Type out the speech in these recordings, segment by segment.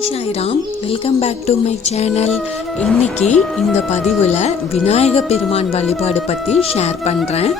Jai Sairam welcome back to my channel இன்னைக்கு இந்த பதிவில் விநாயக பெருமான் வழிபாடு பற்றி ஷேர் பண்ணுறேன்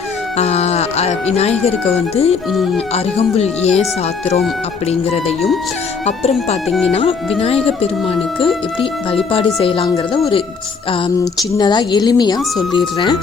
விநாயகருக்கு வந்து அருகம்புல் ஏன் சாத்துறோம் அப்படிங்கிறதையும் அப்புறம் பார்த்தீங்கன்னா விநாயக பெருமானுக்கு எப்படி வழிபாடு செய்யலாங்கிறத ஒரு சின்னதாக எளிமையாக சொல்லிடுறேன்.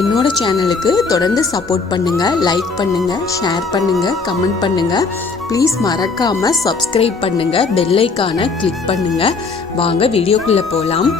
என்னோடய என்னோட சேனலுக்கு தொடர்ந்து சப்போர்ட் பண்ணுங்கள் லைக் பண்ணுங்கள் ஷேர் பண்ணுங்கள் கமெண்ட் பண்ணுங்கள் ப்ளீஸ் மறக்காமல் சப்ஸ்கிரைப் பண்ணுங்கள் பெல்லைக்கான கிளிக் பண்ணுங்கள் வாங்க வீடியோக்குள்ளே போகலாம்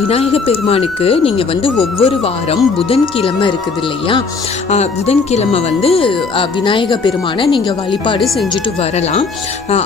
விநாயக பெருமானுக்கு நீங்கள் வந்து ஒவ்வொரு வாரம் புதன்கிழமை இருக்குது இல்லையா? புதன்கிழமை வந்து விநாயக பெருமானை நீங்கள் வழிபாடு செஞ்சுட்டு வரலாம்.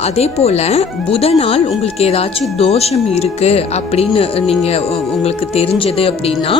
அதே போல் புதனால் உங்களுக்கு ஏதாச்சும் தோஷம் இருக்குது அப்படின்னு நீங்கள் உங்களுக்கு தெரிஞ்சது அப்படின்னா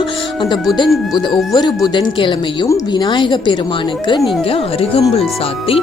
அந்த புதன் புத ஒவ்வொரு புதன்கிழமையும் விநாயக பெருமானுக்கு நீங்கள் அருகம்புல் சாத்தி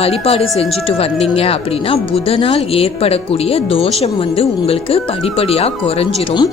வழிபாடு செஞ்சுட்டு வந்தீங்க அப்படின்னா புதனால் ஏற்படக்கூடிய தோஷம் வந்து உங்களுக்கு படிப்படியாக குறைஞ்சிரும்.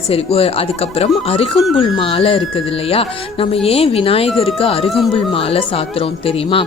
சரி அதுக்கப்புறம் அருகம்புல் மாலை இருக்குது இல்லையா? நம்ம ஏன் விநாயகருக்கு அருகம்புல் மாலை சாத்துறோம் தெரியுமா?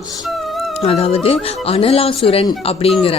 அதாவது அனலாசுரன் அப்படிங்கிற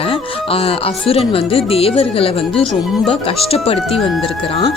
அசுரன் வந்து தேவர்களை வந்து ரொம்ப கஷ்டப்படுத்தி வந்திருக்கிறான்.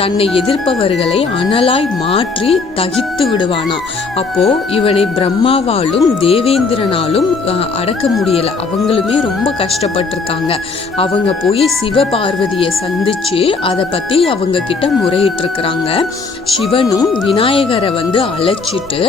தன்னை எதிர்ப்பவர்களை அனலாய் மாற்றி தகித்து விடுவானாம். அப்போ இவனை பிரம்மாவாலும் தேவேந்திரனாலும் அடக்க முடியல. அவங்களுமே ரொம்ப கஷ்டப்பட்டிருக்காங்க. அவங்க போய் சிவபார்வதியை சந்திச்சு அதை பத்தி அவங்க கிட்ட முறையிட்டிருக்கிறாங்க. சிவனும் விநாயகரை வந்து அழைச்சிட்டு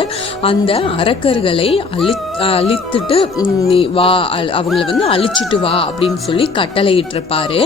அந்த அரக்கர்களை அழி அழித்துட்டு வந்துட்டு நீ வா அ- அவங்கள வந்து அழிச்சிட்டு வா அப்படின்னு சொல்லி கட்டளையிட்டிருப்பாரு.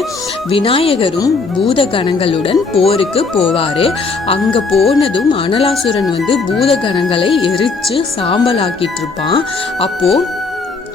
விநாயகரும் பூத கணங்களுடன் போருக்கு போவாரு. அங்க போனதும் அனலாசுரன் வந்து பூத கணங்களை எரிச்சு சாம்பலாக்கிட்டு இருப்பான் அப்போ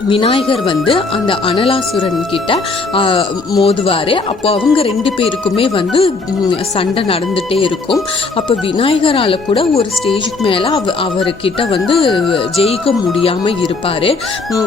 விநாயகர் வந்து அந்த அனலாசுரன் கிட்ட மோதுவார். அப்போ அவங்க ரெண்டு பேருக்குமே வந்து சண்டை நடந்துட்டே இருக்கும். அப்போ விநாயகரால் கூட ஒரு ஸ்டேஜுக்கு மேலே அவ அவர்கிட்ட வந்து ஜெயிக்க முடியாமல் இருப்பார்.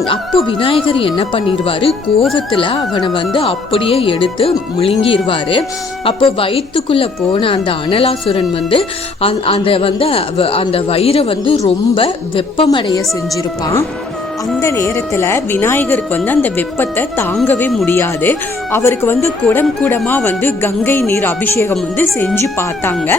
அப்போ விநாயகர் என்ன பண்ணிடுவாரு கோபத்தில் அவனை வந்து அப்படியே எடுத்து முழுங்கிடுவார் அப்போ வயிற்றுக்குள்ளே போன அந்த அனலாசுரன் வந்து அந்த- அந்த வந்து அந்த வயிறை வந்து ரொம்ப வெப்பமடைய செஞ்சிருப்பான். அந்த நேரத்தில் விநாயகருக்கு வந்து அந்த வெப்பத்தை தாங்கவே முடியாது. அவருக்கு வந்து குடம் குடமாக வந்து கங்கை நீர் அபிஷேகம் வந்து செஞ்சு பார்த்தாங்க.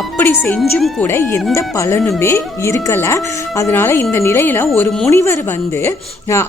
அப்படி செஞ்சும் கூட எந்த பலனுமே இருக்கலை. அதனால் இந்த நிலையில் ஒரு முனிவர் வந்து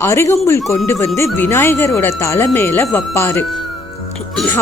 அருகம்புல் கொண்டு வந்து விநாயகரோட தலை மேலே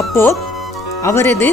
அப்போது அவரது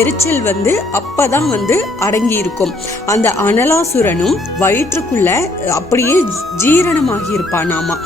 எரிச்சல் வந்து அப்பதான் வந்து அடங்கி இருக்கும் அந்த அனலாசுரனும் வயிற்றுக்குள்ள அப்படியே ஜீரணமாகி இருப்பானாமா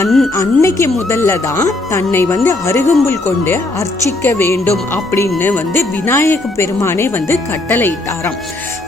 அன் அன்னைக்கு முதல்ல தான் தன்னை வந்து அருகம்புல் கொண்டு அர்ச்சிக்க வேண்டும் அப்படின்னு வந்து விநாயக பெருமானே வந்து கட்டளையிட்டாராம்.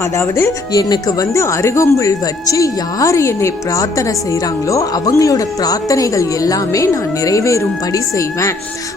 அதாவது எனக்கு வந்து அருகம்புல் வச்சு யார் என்னை பிரார்த்தனை செய்கிறாங்களோ அவங்களோட பிரார்த்தனைகள் எல்லாமே நான் நிறைவேறும்படி செய்வேன்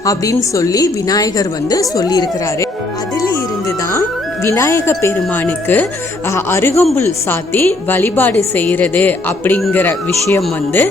அப்படின்னு சொல்லி விநாயகர் வந்து சொல்லியிருக்கிறாரு. அதில் இருந்து தான் விநாயக பெருமானுக்கு அருகம்புல் சாத்தி வழிபாடு செய்கிறது அப்படிங்கிற விஷயம் வந்து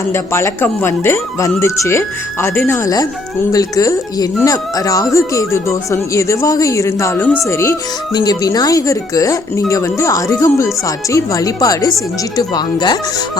அந்த பழக்கம் வந்து வந்துச்சு. அதனால உங்களுக்கு என்ன ராகு கேது தோஷம் எதுவாக இருந்தாலும் சரி நீங்கள் விநாயகருக்கு நீங்கள் வந்து அருகம்புல் சாற்றி வழிபாடு செஞ்சுட்டு வாங்க.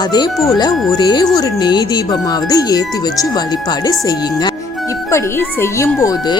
அதே போல் ஒரே ஒரு நெய் தீபமாவது ஏற்றி வச்சு வழிபாடு செய்யுங்க. இப்படி செய்யும்போது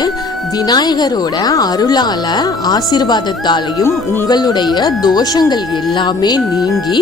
விநாயகரோட அருளால ஆசீர்வாதத்தாலையும் உங்களுடைய தோஷங்கள் எல்லாமே நீங்கி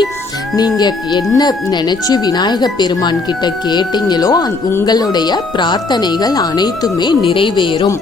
நீங்க என்ன நினைச்சு விநாயக பெருமான் கிட்ட கேட்டீங்களோ உங்களுடைய பிரார்த்தனைகள் அனைத்துமே நிறைவேறும்.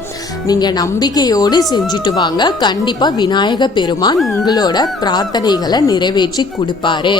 நீங்க நம்பிக்கையோடு செஞ்சுட்டு வாங்க. கண்டிப்பா விநாயக பெருமான் உங்களோட பிரார்த்தனைகளை நிறைவேற்றி கொடுப்பாரு.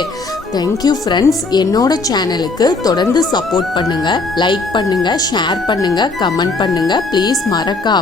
தேங்க்யூ ஃப்ரெண்ட்ஸ் என்னோட சேனலுக்கு தொடர்ந்து சப்போர்ட் பண்ணுங்க லைக் பண்ணுங்க ஷேர் பண்ணுங்க கமெண்ட் பண்ணுங்க. ப்ளீஸ்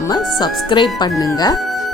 மறக்காம சப்ஸ்கிரைப் பண்ணுங்க.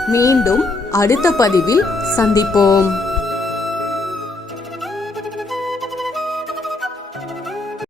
மீண்டும் அடுத்த பதிவில் சந்திப்போம்.